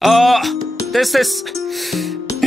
ああ、ですです。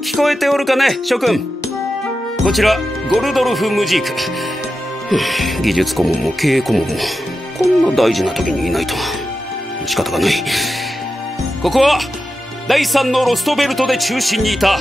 聞こえておるかね、諸君。こちら、ゴルドルフ・ムジーク。技術顧問も経営顧問も、こんな大事な時にいないとは。仕方がない。ここは、第3のロストベルトで中心にいた、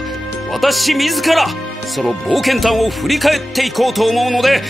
私自ら、その冒険譚を振り返っていこうと思うので、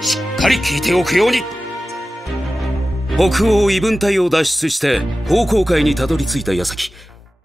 しっかり聞いておくように。北欧異文隊を脱出して方向海にたどり着いた矢先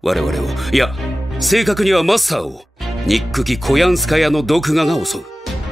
我々をいや正確にはマスターをニックキ・コヤンスカヤの毒牙が襲う。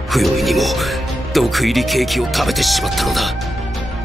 不用意にも毒入りケーキを食べてしまったのだ。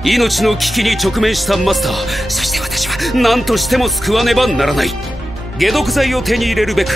命の危機に直面したマスターそして私は何としても救わねばならない。解毒剤を手に入れるべく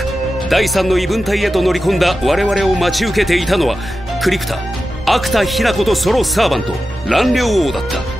第三の異文隊へと乗り込んだ我々を待ち受けていたのはクリプタアクタ・ヒナコとソロ・サーバント乱領王だった。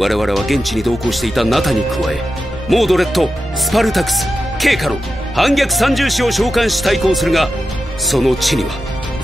我々は現地に同行していたナタに加えモードレットスパルタクスケイカロ。反逆三重士を召喚し対抗するがその地には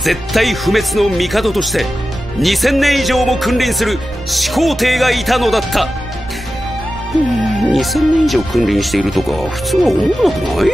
絶対不滅の帝として2000年以上も君臨する。始皇帝がいたのだった2000年以上君臨しているとか普通は思わなくない？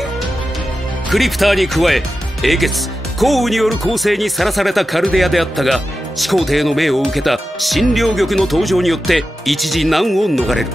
クリプターに加え英傑降雨による攻勢にさらされたカルデアであったが始皇帝の命を受けた新両玉の登場によって一時難を逃れる。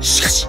しかし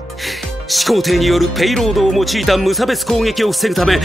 始皇帝によるペイロードを用いた無差別攻撃を防ぐため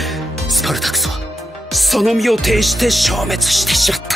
スパルタクスはその身を挺して消滅してしまった。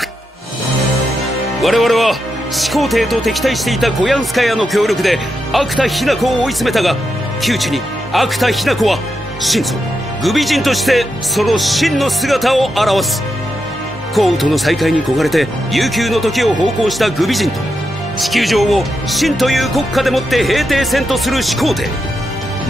我々は始皇帝と敵対していたコヤンスカヤの協力でアクタ・ヒナコを追い詰めたが窮地にアクタ・ヒナコは真相グビ人としてその真の姿を現す。降雨との再会に焦がれて琉球の時を奉公したグビ人と地球上を秦という国家でもって平定戦とする始皇帝。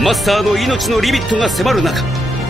マスターの命のリミットが迫る中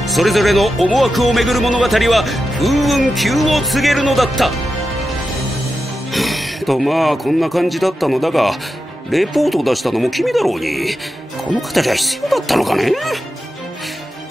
それぞれの思惑をめぐる物語は風雲急を告げるのだった。とまあこんな感じだったのだがレポートを出したのも君だろうに。この方じゃ必要だったのかね？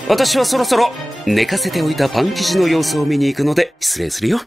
私はそろそろ寝かせておいたパン生地の様子を見に行くので失礼するよ。